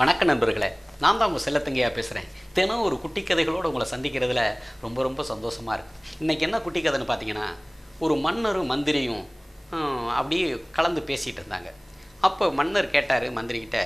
வணக்க நண்பர்களே நான் தான் உங்கள் செல்லத்தங்கையா பேசுகிறேன் தினம் ஒரு குட்டி கதைகளோடு உங்களை சந்திக்கிறதுல ரொம்ப ரொம்ப சந்தோஷமாக இருக்குது இன்றைக்கி என்ன குட்டி கதைன்னு பார்த்தீங்கன்னா ஒரு மன்னரும் மந்திரியும் அப்படியே கலந்து பேசிகிட்டு இருந்தாங்க. அப்போ மன்னர் கேட்டார் மந்திரிக்கிட்ட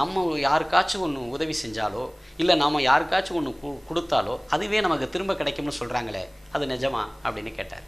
நம்ம யாருக்காச்சும் ஒன்று உதவி செஞ்சாலோ இல்லை நாம் யாருக்காச்சும் ஒன்று கு கொடுத்தாலோ அதுவே நமக்கு திரும்ப கிடைக்கும்னு சொல்கிறாங்களே அது நிஜமா? அப்படின்னு கேட்டார்.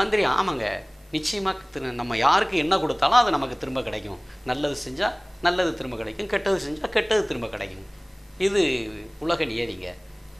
மந்திரி ஆமாங்க நிச்சயமாக திரு- நம்ம யாருக்கு என்ன கொடுத்தாலும் அது நமக்கு திரும்ப கிடைக்கும். நல்லது செஞ்சால் நல்லது திரும்ப கிடைக்கும். கெட்டது செஞ்சால் கெட்டது திரும்ப கிடைக்கும். இது உலக நியதிங்க.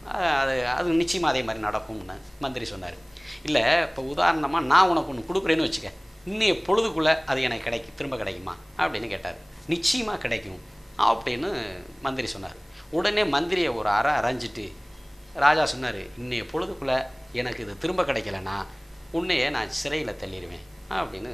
அது அது நிச்சயமாக அதே மாதிரி நடக்கும்னு மந்திரி சொன்னார். இல்லை இப்போ உதாரணமாக நான் உனக்கு ஒன்று கொடுக்குறேன்னு வச்சுக்க இன்னைய பொழுதுக்குள்ளே அது எனக்கு கிடைக்கும் திரும்ப கிடைக்குமா? அப்படின்னு கேட்டார். நிச்சயமாக கிடைக்கும் அப்படின்னு மந்திரி சொன்னார். உடனே மந்திரியை ஒரு அறை அரைஞ்சிட்டு ராஜா சொன்னார் இன்னைய பொழுதுக்குள்ளே எனக்கு இது திரும்ப கிடைக்கலன்னா உன்னையே நான் சிறையில் தள்ளிடுவேன் அப்படின்னு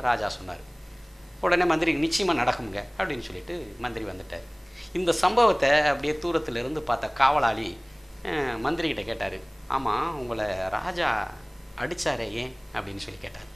ராஜா சொன்னார். உடனே மந்திரி நிச்சயமாக நடக்குங்க அப்படின்னு சொல்லிட்டு மந்திரி வந்துட்டார். இந்த சம்பவத்தை அப்படியே தூரத்திலிருந்து பார்த்த காவலாளி அஹ், மந்திரிகிட்ட கேட்டார். ஆமாம் உங்களை ராஜா அடித்தாரே ஏன்? அப்படின்னு சொல்லி கேட்டார்.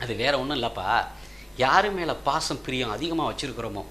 அது வேற ஒன்றும் இல்லைப்பா. யார் மேலே பாசம் பிரியம் அதிகமாக வச்சுருக்கிறோமோ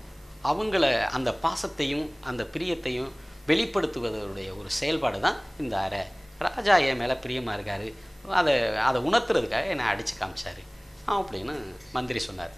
அவங்கள அந்த பாசத்தையும் அந்த பிரியத்தையும் வெளிப்படுத்துவதனுடைய ஒரு செயல்பாடு தான் இந்த அறை. ராஜா என் மேலே பிரியமாக இருக்கார். அதை அதை உணர்த்துறதுக்காக என்னை அடித்து காமிச்சார். அப்படின்னு மந்திரி சொன்னார்.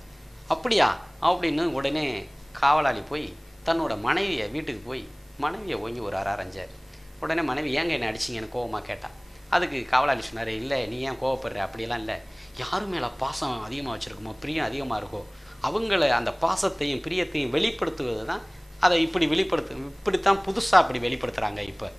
அப்படியா? அப்படின்னு உடனே காவலாளி போய் தன்னோட மனைவியை வீட்டுக்கு போய் மனைவியை ஓங்கி ஒரு அரை அரைஞ்சார் உடனே மனைவி ஏங்க என்னை அடிச்சிங்கன்னு கோவமாக கேட்டான் அதுக்கு காவலாளி சொன்னார் இல்லை நீ ஏன் கோவப்படுற? அப்படிலாம் இல்லை. யார் மேலே பாசம் அதிகமாக வச்சுருக்குமோ பிரியம் அதிகமாக இருக்கோ அவங்கள அந்த பாசத்தையும் பிரியத்தையும் வெளிப்படுத்துவது தான் அதை இப்படி வெளிப்படுத்து இப்படித்தான் புதுசாக அப்படி வெளிப்படுத்துகிறாங்க இப்போ.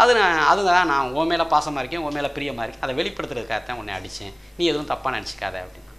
அது நான் அதுதான் நான் உன் மேலே பாசமாக இருக்கேன் உன் மேலே பிரியமாக இருக்கேன். அதை வெளிப்படுத்துறதுக்காக தான் உன்னை அடித்தேன் நீ எதுவும் தப்பாக நினச்சிக்காத அப்படின்னா.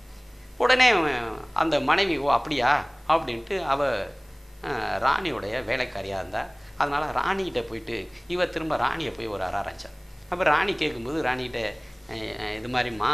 உடனே அந்த மனைவி ஓ அப்படியா? அப்படின்ட்டு அவ ராணியுடைய வேலைக்காரியாக இருந்தா. அதனால் ராணிகிட்ட போயிட்டு இவ திரும்ப ராணியை போய் ஒரு அற அரைச்சான் அப்போ ராணி கேட்கும்போது ராணிகிட்ட இது மாதிரிம்மா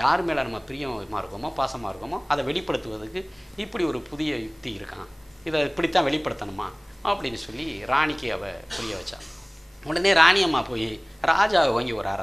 யார் மேலே நம்ம பிரியமாக இருக்கோமோ பாசமாக இருக்கோமோ அதை வெளிப்படுத்துவதற்கு இப்படி ஒரு புதிய யுக்தி இருக்கான். இதை இப்படித்தான் வெளிப்படுத்தணுமா? அப்படின்னு சொல்லி ராணிக்கு அவள் புரிய வச்சான் உடனே ராணியம்மா போய் ராஜாவை வாங்கி ஒரு அற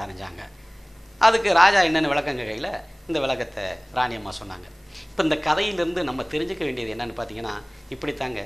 அதுக்கு ராஜா என்னென்ன விளக்கம் கையில்? இந்த விளக்கத்தை ராணியம்மா சொன்னாங்க. இப்போ இந்த கதையிலேருந்து நம்ம தெரிஞ்சுக்க வேண்டியது என்னன்னு பார்த்தீங்கன்னா இப்படித்தாங்க.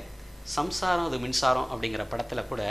சம்சாரம் அது மின்சாரம் அப்படிங்கிற படத்தில் கூட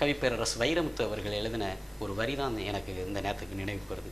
கவிப்பேரரசு வைரமுத்து அவர்கள் எழுதின ஒரு வரி தான் எனக்கு இந்த நேரத்துக்கு நினைவுக்கு வருது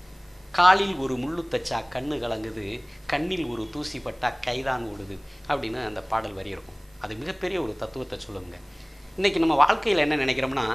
காலில் ஒரு முள்ளு தச்சா கண்ணு கலங்குது கண்ணில் ஒரு தூசி பட்டா கைதான் ஓடுது அப்படின்னு அந்த பாடல் வரி இருக்கும். அது மிகப்பெரிய ஒரு தத்துவத்தை சொல்லுங்க இன்றைக்கி நம்ம வாழ்க்கையில் என்ன நினைக்கிறோம்னா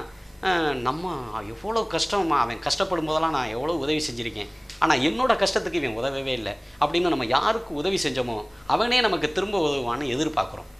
நம்ம எவ்வளோ கஷ்டமா அவன் கஷ்டப்படும் போதெல்லாம் நான் எவ்வளோ உதவி செஞ்சுருக்கேன். ஆனால் என்னோட கஷ்டத்துக்கு இவன் உதவவே இல்லை. அப்படின்னு நம்ம யாருக்கு உதவி செஞ்சோமோ அவனே நமக்கு திரும்ப உதவுவான்னு எதிர்பார்க்குறோம்.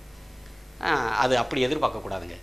அது அப்படி எதிர்பார்க்கக்கூடாதுங்க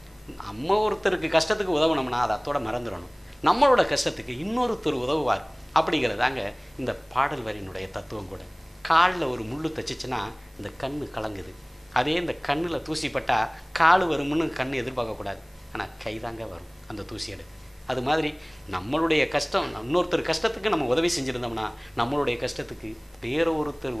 நம்ம ஒருத்தருக்கு கஷ்டத்துக்கு உதவணும்னா அதை அத்தோட மறந்துடணும். நம்மளோட கஷ்டத்துக்கு இன்னொருத்தர் உதவுவார் அப்படிங்கிறதாங்க இந்த பாடல் வரியினுடைய தத்துவம் கூட. காலில் ஒரு முள்ளு தச்சிச்சுன்னா இந்த கண் கலங்குது. அதே இந்த கண்ணில் தூசிப்பட்டால் கால் வரும்னு கண் எதிர்பார்க்கக்கூடாது ஆனால் கைதாங்க வரும். அந்த தூசி எடுக்க அது மாதிரி நம்மளுடைய கஷ்டம் இன்னொருத்தர் கஷ்டத்துக்கு நம்ம உதவி செஞ்சுருந்தோம்னா நம்மளுடைய கஷ்டத்துக்கு வேற ஒருத்தர்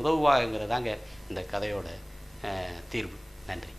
உதவுவாங்கிறதாங்க இந்த கதையோட தீர்வு. நன்றி.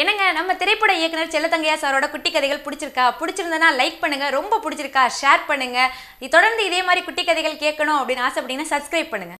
என்னங்க நம்ம திரைப்பட இயக்குனர் செல்லத்தங்கையா சாரோட குட்டி கதைகள் பிடிச்சிருக்கா? பிடிச்சிருந்தனா லைக் பண்ணுங்க. ரொம்ப பிடிச்சிருக்கா? ஷேர் பண்ணுங்க. தொடர்ந்து இதே மாதிரி குட்டி கதைகள் கேட்கணும் அப்படின்னு ஆசைப்பட்டீங்கன்னா சப்ஸ்கிரைப் பண்ணுங்க.